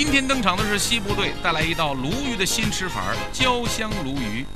今天登场的是西部队带来一道鲈鱼的新吃法——焦香鲈鱼。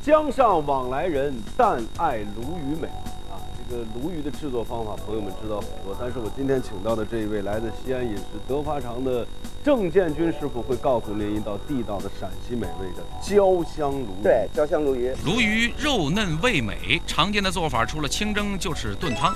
江上往来人，但爱鲈鱼美。啊，这个鲈鱼的制作方法，朋友们知道很多。但是我今天请到的这一位来自西安饮食德发长的郑建军师傅，会告诉您一道地道的陕西美味的焦香鲈鱼。对，焦香鲈鱼。鲈鱼肉嫩味美，常见的做法除了清蒸就是炖汤。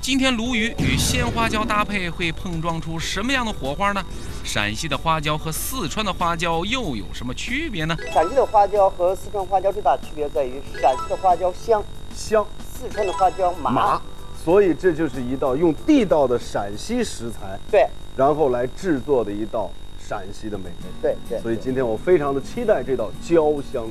今天鲈鱼与鲜花椒搭配会碰撞出什么样的火花呢？陕西的花椒和四川的花椒又有什么区别呢？陕西的花椒和四川花椒最大区别在于，陕西的花椒香香，四川的花椒麻。麻，所以这就是一道用地道的陕西食材，对然后来制作的一道陕西的美味。对对。所以今天我非常的期待这道焦香鲈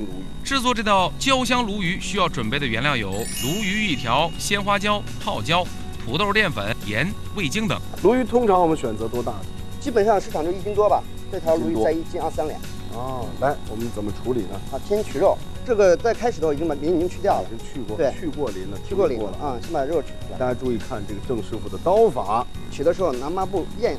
鱼。制作这道焦香鲈鱼需要准备的原料有鲈鱼一条、鲜花椒、泡椒、土豆淀粉、盐、味精等。鲈鱼通常我们选择多大的？基本上市场就一斤多吧，这条鲈鱼在一斤二三两。哦，来，我们怎么处理呢？啊，先取肉，这个在开始的时候已经把鳞已经去掉了已，经去过，对去过鳞了，去过鳞了啊，先把肉取出来。大家注意看这个郑师傅的刀法，取的时候拿抹布验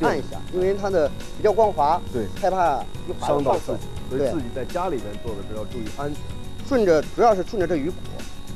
对按一下，因为它的比较光滑，对，害怕又滑伤到自己，所以对自己在家里边做的时候要注意安全，顺着主要是顺着这鱼骨，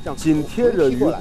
这样紧贴着鱼骨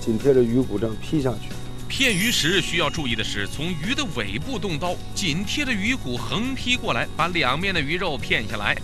紧贴着鱼骨这样劈下去。片鱼时需要注意的是，从鱼的尾部动刀，紧贴着鱼骨横劈过来，把两面的鱼肉片下来。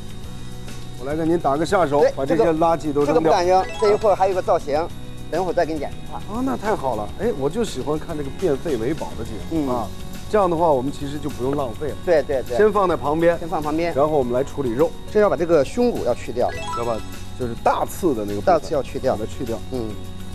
我来给您打个下手，把这这个些垃圾都扔掉。这个。不敢扔，这一会儿还有个造型，等会儿再给你演示看。啊，那太好了！哎，我就喜欢看这个变废为宝的节目、嗯。啊，这样的话我们其实就不用浪费了，对对对，先放在旁边，先放旁边，然后我们来处理肉，这要把这个胸骨要去掉，要把就是大刺的那个大刺要去掉。把它去掉，嗯，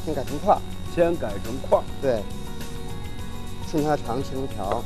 先改成块儿，先改成块儿。对，顺它长切成条，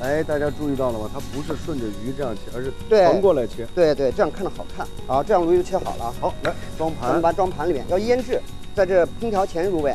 哎，大家注意到了吗？它不是顺着鱼这样切，而是横过来切。对对，这样看着好看。好，这样鲈鱼切好了，好，来装盘。咱们把它装盘里面，要腌制，在这烹调前入味，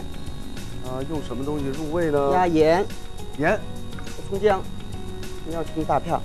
啊，用什么东西？入味呢？加盐、盐，葱姜，你要切大片儿，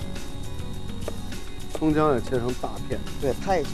葱姜也切成大片，对，拍一下，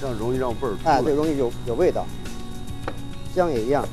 这样容易让味儿出来。哎，对，容易有有味道。姜也一样，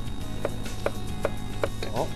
好，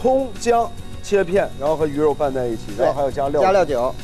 葱姜切片，然后和鱼肉拌在一起，然后还要加料。加料酒，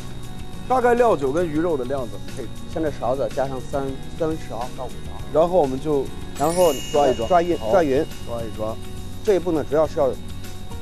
大概料酒跟鱼肉的量怎么配？像这勺子加上三三勺到五勺，然后我们就然后抓一抓抓匀抓匀。抓一抓。这一步呢，主要是要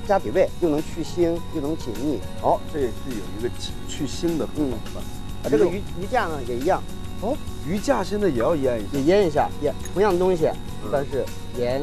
加底味，又能去腥，又能解腻。好，这也是有一个去去腥的很好的办法。啊，这个鱼鱼架呢也一样，哦，鱼架现在也要腌一下。也腌一下，也同样的东西，嗯一般是盐、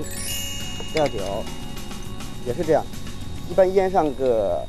料酒，也是这样，一般腌上个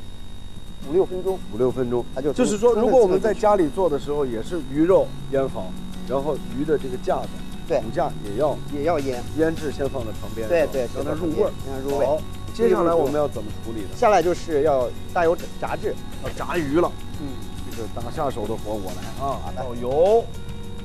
五六分钟，五六分钟，它就就是说，如果我们在家里做的时候，也是鱼肉腌好，然后鱼的这个架子，对。骨架也要也要腌，腌制，先放在旁边，对对，让它入味儿。让它入味。好，接下来我们要怎么处理呢？下来就是要大油炸制，要炸鱼了，嗯，这个打下手的活我来啊。倒油，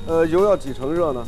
呃，油要几成热呢？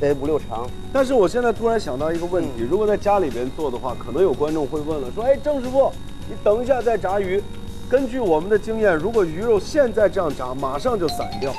得五六成。但是我现在突然想到一个问题，嗯。如果在家里边做的话，可能有观众会问了，说，哎，郑师傅，你等一下再炸鱼。根据我们的经验，如果鱼肉现在这样炸，马上就散掉，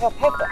要拍粉，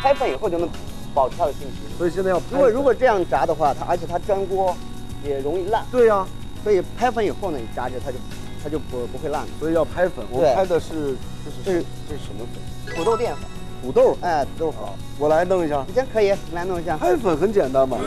拍粉以后就能保持它的性质。所以现在要拍如果如果这样炸的话，它而且它粘锅也容易烂，对呀、所以拍粉以后呢，你炸着它就它就不不会烂了。所以要拍粉。我对拍的是这是这是这是什么粉？土豆淀粉，土豆粉。哎，土豆粉，我来弄一下。你先可以，你来弄一下。拍粉很简单嘛，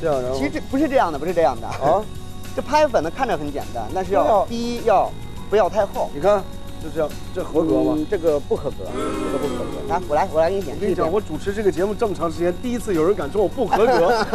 这样然后其实这不是这样的，不是这样的啊，这拍粉呢看着很简单，但是要第一要不要太厚，你看就这样，这合格吗？嗯这个不合格，这个不合格。来，我来我来给你演示一遍我跟你讲，。我主持这个节目这么长时间，第一次有人敢说我不合格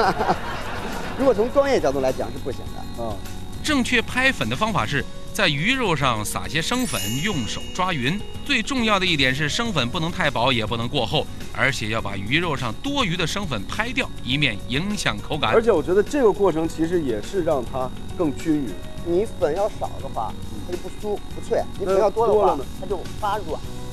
如果从专业角度来讲是不行的。啊！正确拍粉的方法是在鱼肉上撒些生粉，用手抓匀。最重要的一点是生粉不能太薄，也不能过厚，而且要把鱼肉上多余的生粉拍掉，以免影响口感而。且我觉得这个过程其实也是让它更均匀。你粉要少的话，它就不酥不脆；你粉要多的话呢，它就发软。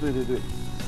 对对对，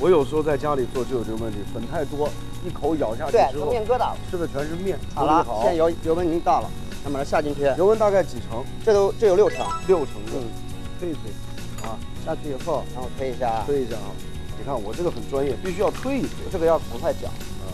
我有时候在家里做就有这个问题，粉太多，一口咬下去对，之后成面疙瘩了。吃的全是面。好了，现在油油温已经到了，咱把它下进去。油温大概几成？这都这有六成，六成热嗯，推一推，啊，下去以后，然后推一下，推一下啊。你看我这个很专业，必须要推一推。这个要赶快搅，啊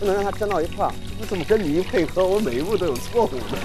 不能让它粘到一块儿。我怎么跟你一配合，我每一步都有错误呢？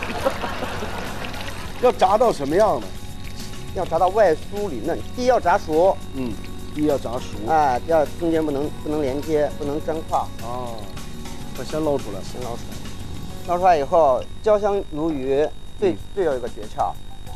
要炸到什么样呢？要炸到外酥里嫩。第一要炸熟，嗯，第一要炸熟。哎，第二中间不能不能连接，不能粘块。啊，那先捞出来，先捞出来。捞出来以后，焦香鲈鱼最、嗯最有一个诀窍，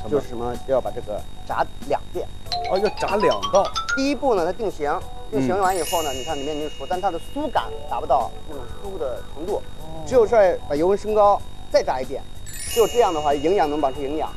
就是什么？要把这个炸两遍。哦，要炸两道。第一步呢，它定型，定型嗯完以后呢，你看里面已经熟，但它的酥感达不到那种酥的程度。哦只有在把油温升高，再炸一遍，只有这样的话，营养能保持营养，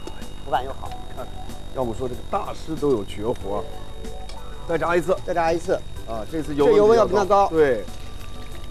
口感又好。看要不说这个大师都有绝活。再炸一次再炸一次，啊，这次油这油温要比它高对，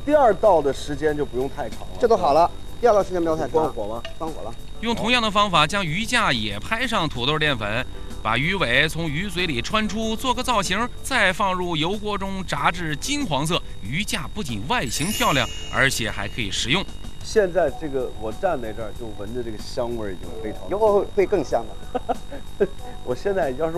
第二道的时间就不用太长了。这都好了。第二道时间不要太长，关火吗？关火了。用同样的方法将鱼架也拍上土豆淀粉，把鱼尾从鱼嘴里穿出，做个造型，再放入油锅中炸至金黄色。鱼架不仅外形漂亮，而且还可以食用。现在这个我站在这儿就闻着这个香味儿已经非常。以后会会更香的。我现在要是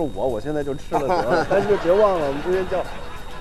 我，我现在就吃了得了。但是别忘了，我们今天叫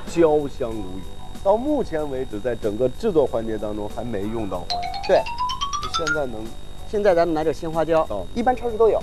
焦香鲈鱼，到目前为止，在整个制作环节当中还没用到花椒。对，现在能现在咱们来点鲜花椒哦，一般超市都有。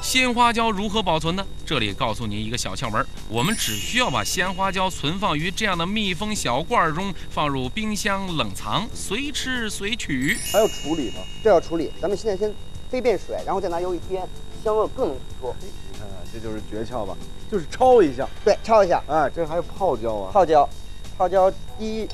鲜花椒如何保存呢？这里告诉您一个小窍门，我们只需要把鲜花椒存放于这样的密封小罐儿中，放入冰箱冷藏，随吃随取。还要处理吗？这要处理，咱们现在先飞遍水，然后再拿油一煸，香味更能突出。你看看，这就是诀窍吧，就是焯一下。对，焯一下。哎，这还有泡椒啊。泡椒，泡椒第一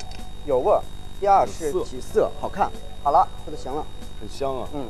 有味儿，第二是起色好看。好了，这就行了。很香啊。嗯，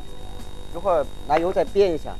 一会儿拿油再煸一下，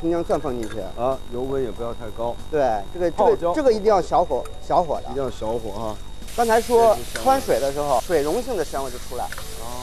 葱姜蒜放进去。啊，油温也不要太高，对，这个这个这个一定要小火小火的。一定要小火啊。刚才说这是香味穿水的时候，水溶性的香味就出来，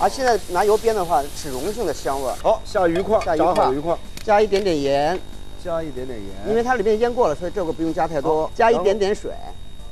而现在拿油煸的话，脂溶性的香味儿。好，下鱼块，炸下鱼块好鱼块，加一点点盐，加一点点盐，因为它里面腌过了，所以这个不用加太多。加一点点水，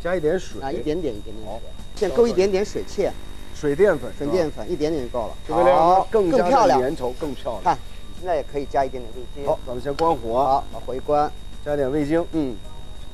加一点水，啊，一点点一点点好水，先勾一点点水芡，水淀粉，水淀粉一点点就够了。就为了让它好更加漂亮。粘稠，更漂亮。看，现在也可以加一点点味精。好，咱们先关火，好，把火一关。加点味精。嗯，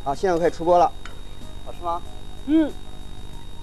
好，现在可以出锅了。好吃吗？嗯，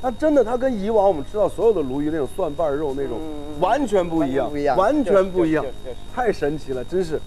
它真的，它跟以往我们吃到所有的鲈鱼那种蒜瓣肉那种嗯完全不一样，不一样，完全不一样就是，就是就是太神奇了，真是。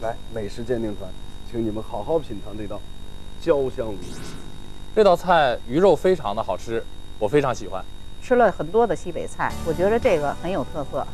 来，美食鉴定团，请你们好好品尝这道焦香鲈鱼。这道菜鱼肉非常的好吃，我非常喜欢。吃了很多的西北菜，我觉得这个很有特色。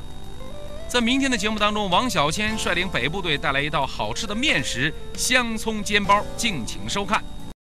在明天的节目当中，王小谦率领北部队带来一道好吃的面食——香葱煎包，敬请收看。